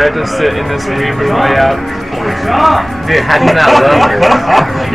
I have to sit in this weaver layout. Uh, Dude, how do you not love her?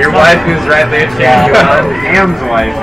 Your wife who's right there cheering you on. Cam's wife.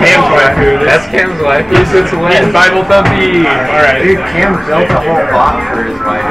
Cam's wife, That's Cam's wife. He sits away. Bible thumpy. All right. Dude, Cam built a whole bot for his wife.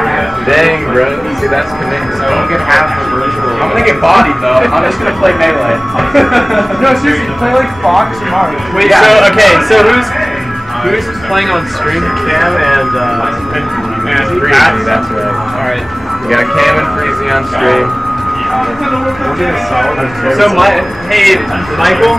Dang, bro. See, that's commitment. So he could have the virtual. I'm gonna get bodied though. I'm just gonna play melee. No, seriously, play like Fox or Mario. Wait. So okay. So who's who's playing on stream? Cam and uh, And, and Freezy, that's right. All right. We got Cam and Freezy on stream. So my hey Michael,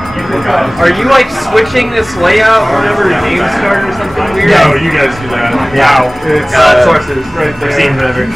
are you like switching this layout whenever the game starts or something weird? No, you guys do that. Wow. It's Uh, sources. right there. I've seen whatever.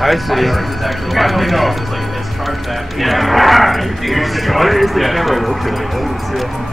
I see.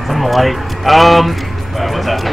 From the light. Um,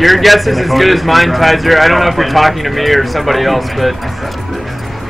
your guess is as good as mine, Tizer. I don't know if you're talking to me or somebody else, but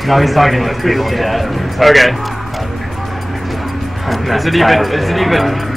No, he's talking to people in chat. okay. Is it even? Is it even?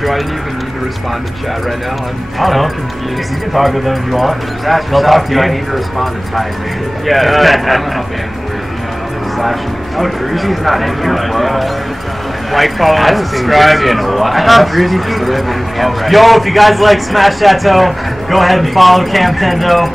Do I even need to respond to chat right now? I'm, I don't know. I'm confused. You can talk with them if you want. They'll talk to do I need to respond to Tizer. Yeah. Slash. Oh, Druzy's not in here. What? Uh, like, follow, I haven't subscribe. In a while. I thought Druzy live in Yo, if you guys like Smash Chateau, go ahead and follow Camtendo.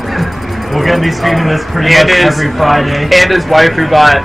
We're gonna be streaming this pretty And much his- every Friday And his wife who bought.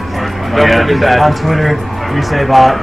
Don't yeah. forget that. on Twitter. we say bot.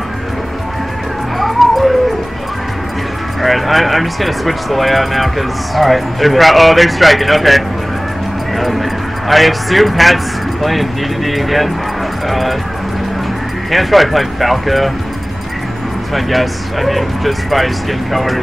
All right, I, I'm just gonna switch the layout now because All right. they're pro- oh they're striking. Okay. Oh, man. I assume Pat's playing D2D again. Uh, Cam's probably playing Falco. That's my guess. I mean, just by skin color,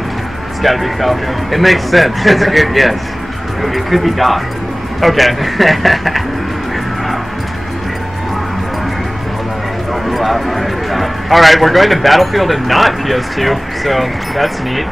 it's gotta be Falco. It makes sense. It's a good guess. It could be Doc. Okay. Don't rule out Doc. All right, we're going to Battlefield and not PS2, so that's neat.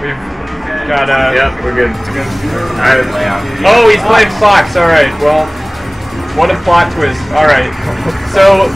We've got uh. yep, we're good. Alright. Oh, he's playing Fox. All right. Well, what a plot twist. All right. So,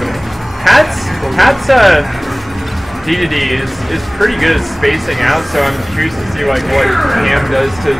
Pat's Pat's uh D2D is is pretty good at spacing out. So I'm curious to see like what Cam does to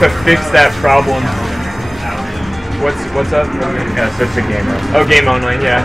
to fix that problem. What's what's up? Yeah, such a gamer. Oh, game only. Yeah.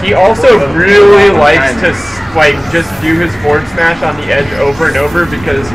He also really likes to like just do his forward smash on the edge over and over because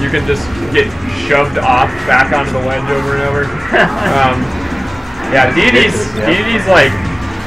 you can just get shoved off back onto the ledge over and over. um, yeah, DD's DD's like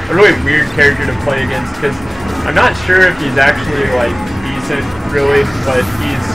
a really weird character to play against because I'm not sure if he's actually like decent really, but he's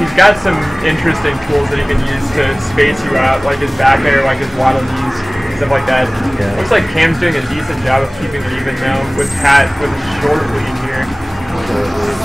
he's got some interesting tools that he can use to space you out, like his back air, like his Waddle Dees, stuff like that. Yeah. Looks like Cam's doing a decent job of keeping it even now with Pat with a short lead here.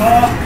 Oh,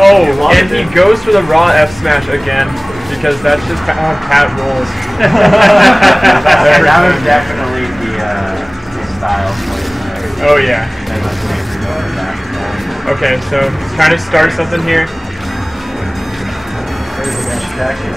and he goes for the raw F smash again because that's just how Pat rolls. Yeah, that was definitely the, uh, the style place. oh yeah. Okay, so trying to start something here.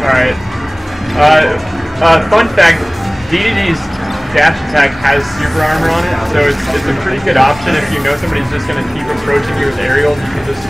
Alright. Uh, uh, fun fact, DDD's dash attack has super armor on it, so it's, it's a pretty good option if you know somebody's just going to keep approaching you with aerials, you can just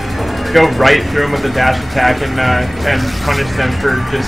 go right through them with the dash attack and, uh, and punish them for just,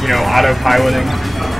you know, autopiloting.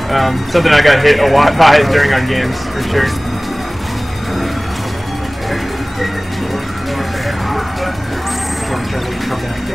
Um, something I got hit a lot by during our games, for sure.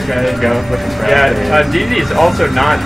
Okay, Go yeah, uh, DD is also not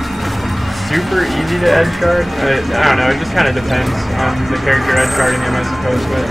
super easy to edge guard. Uh, I don't know, it just kind of depends on the character edge guarding him, I suppose. But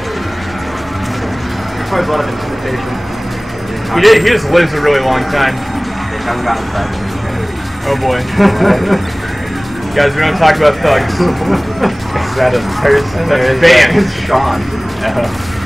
Requires a lot of intimidation. he did, he just lives a really long time. They talk about thugs. Oh boy, guys, we don't talk about thugs. Is that a person? That's. It's Sean. that-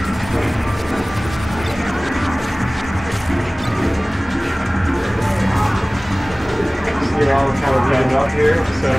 Oh. You're all kind of leading up here, so.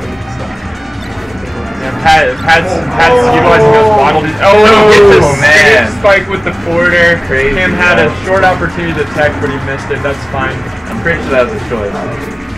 Yeah, Pat, Pat's, Pat's utilizing those waddle. Oh, Oh, the man. spike with the forwarder. Crazy, Cam had a short opportunity to tech, but he missed it. That's fine. I'm pretty sure that was a choice.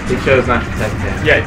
He chose not to tech him. Yeah.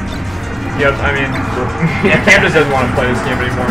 Yep, I mean, yeah, Cam just doesn't want to play this game anymore.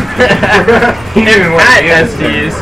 he and want Pat it. SDs.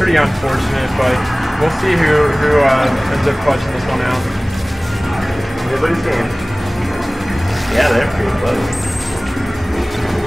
pretty unfortunate, but we'll see who who uh, ends up clutching this one out. Everybody's game. Yeah, they're pretty close.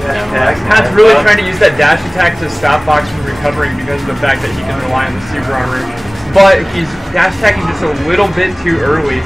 Yeah, Pat's really trying to use that dash attack to stop Fox from recovering because of the fact that he can rely on the super armor. But he's dash attacking just a little bit too early.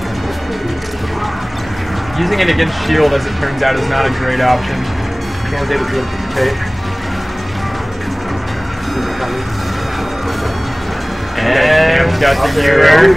Using it against shield, as it turns out, is not a great option. Cam's able to anticipate. And Cam's got the Up gear. there.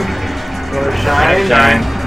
Another shine. shine.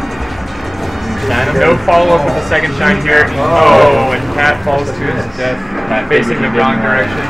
No follow up with the second shine here. Oh, and Pat falls to his death, Pat facing the wrong direction.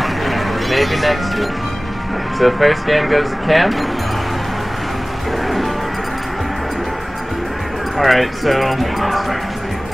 Maybe next year. So first game goes to Cam. All right, so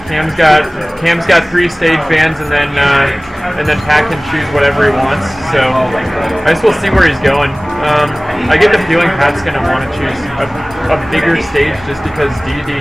Cam's got Cam's got three stage bans, and then uh, and then Pat can choose whatever he wants. So I guess we'll see where he's going. Um, I get the feeling Pat's gonna want to choose a, a bigger stage just because DD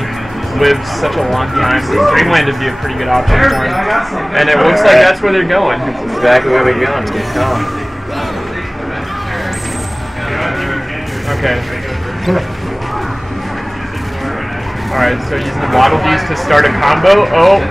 lives such a long time. Dreamland would be a pretty good option for him, and it looks like that's where they're going. That's exactly where they're going. Good call. Okay. All right, so using the Waddle Dees to start a combo. Oh.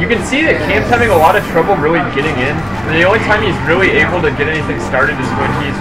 You can see that Cam's having a lot of trouble really getting in. The only time he's really able to get anything started is when he's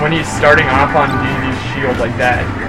when he's starting off on DDD's shield like that.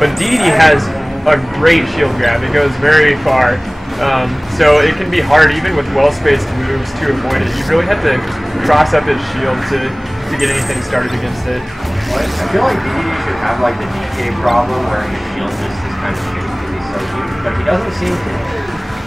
But DDD has a great shield grab. It goes very far. Um, so it can be hard even with well-spaced moves to avoid it. You really have to cross up his shield to, to get anything started against it. I feel like DD should have like the DK problem where his shield just is kind of shitty because he's so huge, but he doesn't seem to.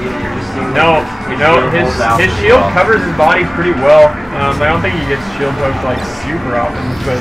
Just seems No, his his pretty shield well. covers his body pretty well. Um, I don't think he gets shield poked like super often, but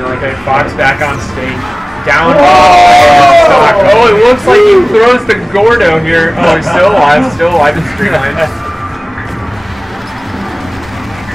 like okay, Fox back on stage. Down. Oh, oh, it looks like he throws the Gordo here. Oh, he's still alive, still alive in Streamline.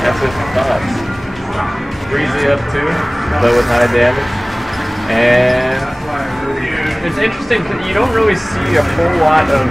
That's his thoughts. Breezy up too, but with high damage. And It's interesting because you don't really see a whole lot of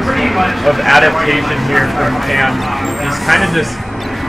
of adaptation here from Cam. He's kind of just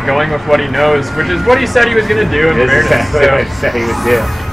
going with what he knows, which is what he said he was going to do in this is fairness. exactly what I said he would do.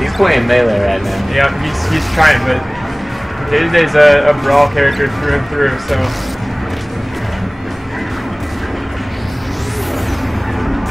He's playing melee right now. yeah, he's he's trying, but Day's a, a brawl character through and through. So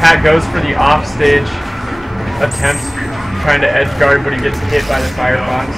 Pat goes for the offstage attempt, trying to edge guard, but he gets hit by the Firefox.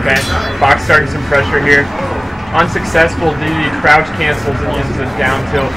Okay, Fox starting some pressure here. Unsuccessful, DD crouch cancels and uses a down tilt.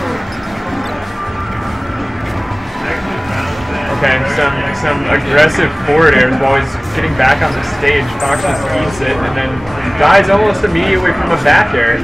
Okay, some some aggressive forward airs while he's getting back on the stage. Fox just eats it and then dies almost immediately from a back air.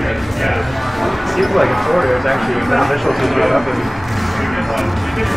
Seems like a forward air is actually beneficial to your weapon.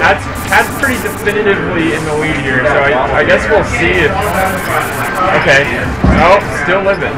That's that's pretty definitively in the lead here, so I, I guess we'll see if. Okay. Oh, still living.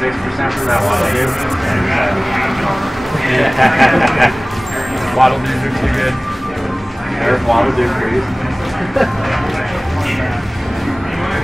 Six percent from that one, dude. Waddle dudes are too good. There's Waddle Dude freeze.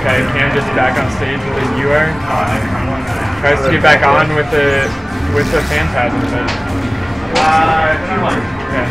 Okay, Cam just back on stage with his UR. Tries to get back on with the with the phantasm, but okay.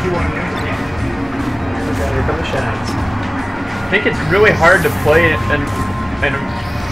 Here come the shines. I think it's really hard to play an an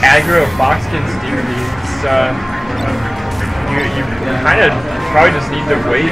aggro Foxkin's DD. It's uh, you you kind of probably just need to wait,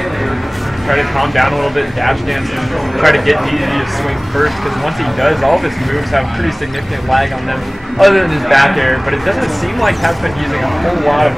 try to calm down a little bit, dash dance, try to get DD to swing first. Because once he does, all of his moves have pretty significant lag on them, other than his back air. But it doesn't seem like Pat's been using a whole lot of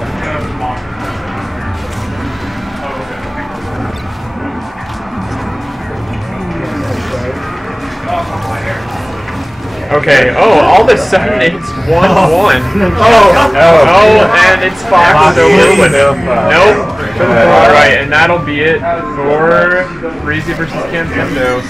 Okay. Oh, all of a sudden it's one one. Oh, oh, and it's Fox over Fox. with Nope. All right, and that'll be it for Breezy versus Camtendo.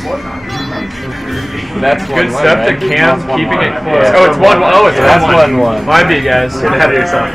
That's one Good one, stuff right? to Cam, keeping one. it close. Yeah. Oh, it's one one. Oh, it's Yeah, that's one one one. My B, guys. Get ahead of yourself.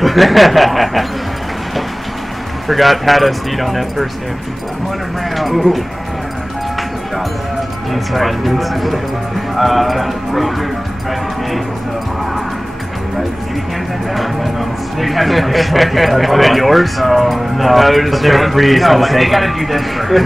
Forgot Pat SD'd on that first game. That's right. Are they yours? No, No, they're just but they're free, No, like they gotta do this first.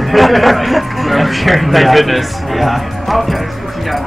Thank that. goodness. Yeah. Okay, so what you got?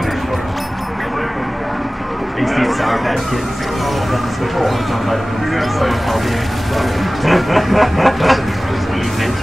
Okay, sure. Makes these Sour Patch Kids. That's the cool ones on vitamins.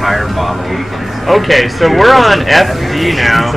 entire bottle. Okay, so we're on FD now.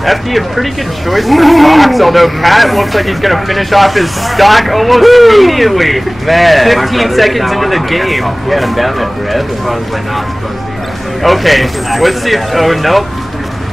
FD a pretty good choice for Fox, although Pat looks like he's gonna finish off his stock almost immediately. Man, 15 seconds into the game. you had him down there forever. Supposedly not supposed to. Okay, let's see if. Oh nope.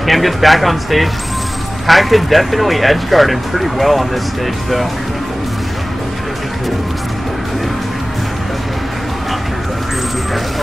Cam gets back on stage. Pat could definitely edge guard him pretty well on this stage, though.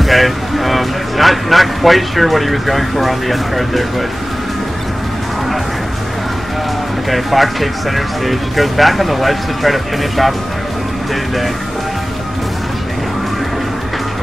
Okay, not not quite sure what he was going for on the edge guard there, but okay. Fox takes center stage, goes back on the ledge to try to finish off day to day.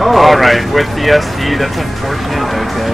All right, with the SD, that's unfortunate. Okay.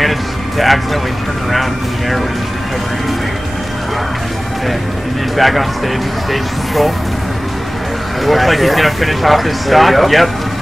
managed to accidentally turn around in the air when he was recovering. Okay, he's back on stage with stage control. It looks like he's gonna finish off his stock. Yep.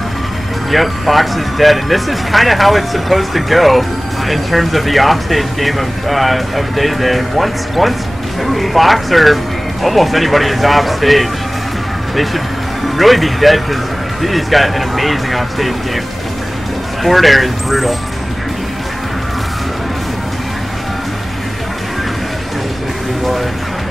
Yep, Fox is dead. And this is kind of how it's supposed to go in terms of the offstage game of uh, of day to day. Once once Fox or almost anybody is off stage, they should really be dead because he's got an amazing offstage game. Sport air is brutal.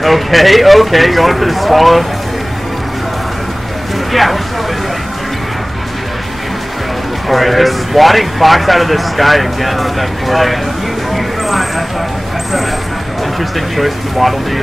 Okay, okay, going for the swallow. Yeah, Alright, just swatting Fox out of the sky again with that forward. Interesting choice to Waddle Dee.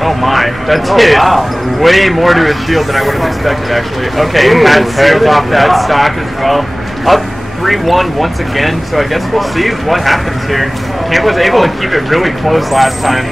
Oh my, that did oh, way more to his shield than I would have expected actually. Okay, Pat seals off that stock as well. Up 3-1 once again, so I guess we'll see what happens here. Camp was able to keep it really close last time.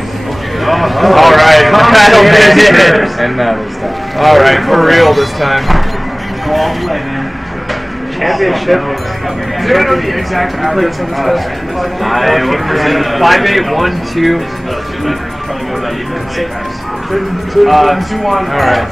Alright, that'll be it. And now this time. Alright, for real this time. Championship. Do you know the exact address of this place? I represent 5812. Uh, two one. Alright.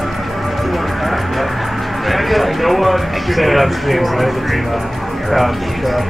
Set it up streams, right? Between, uh, crowd, crowd.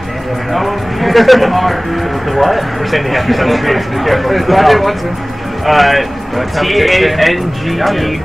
The what? We're saying they have to set up streams. Be careful. Uh, T A N G E.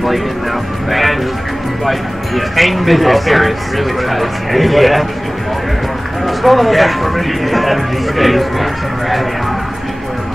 Now. And like minutes. Really tight. Yeah.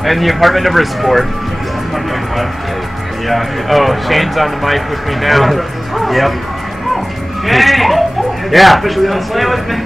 And the apartment number is four. Yeah. Oh, Shane's on the mic with me now. Yep. Dang! Yeah. Play with me.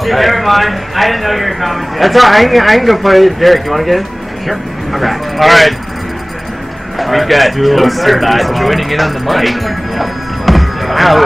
Dude, never mind. I didn't know you were commenting. That's all right. I can, I can go play with Derek. You want to get in? Sure. Alright. All right. We've got do a little Toaster survey. Joining in on the mic. Wow.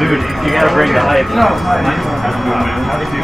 Dude, you gotta bring the hype.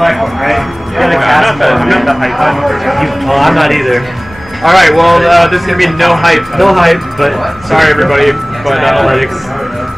Black one, right? I'm not the, I'm not the hype. Well, I'm not either. All right. Well, uh, this is gonna be no hype. No hype, but Sorry, everybody, but analytics,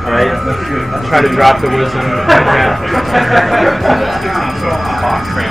right? try to drop the wisdom.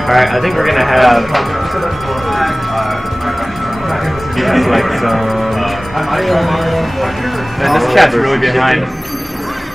Alright, I think we're gonna have like some Man, this chat's really behind.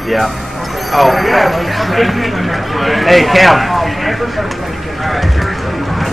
yeah. Oh. Hey Cam,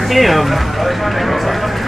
Damn.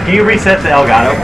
Can you reset the Elgato?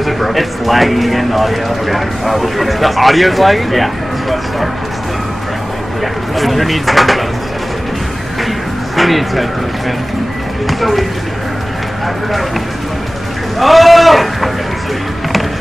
Is it broken? It's lagging again, the audio. Okay. Uh, which one is The audio's lagging. Yeah. Dude, who needs headphones? Who needs headphones, man? Oh!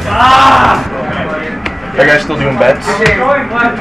Ah! Are you guys still doing bets? Uh,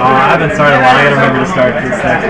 I haven't started one. I gotta remember to start this next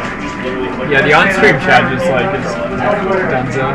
one. Yeah, the on-stream chat just like is dunzo.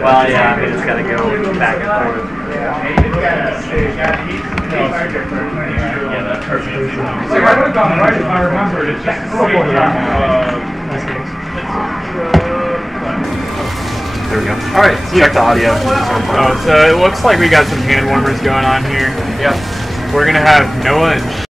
Well, yeah, I just gotta go back and forth. Yeah, that's perfect. See, I would have gone right if I remembered. It's just There we go. All right, check the audio. Oh, so it looks like we got some hand warmers going on here. Yep. we're gonna have Noah and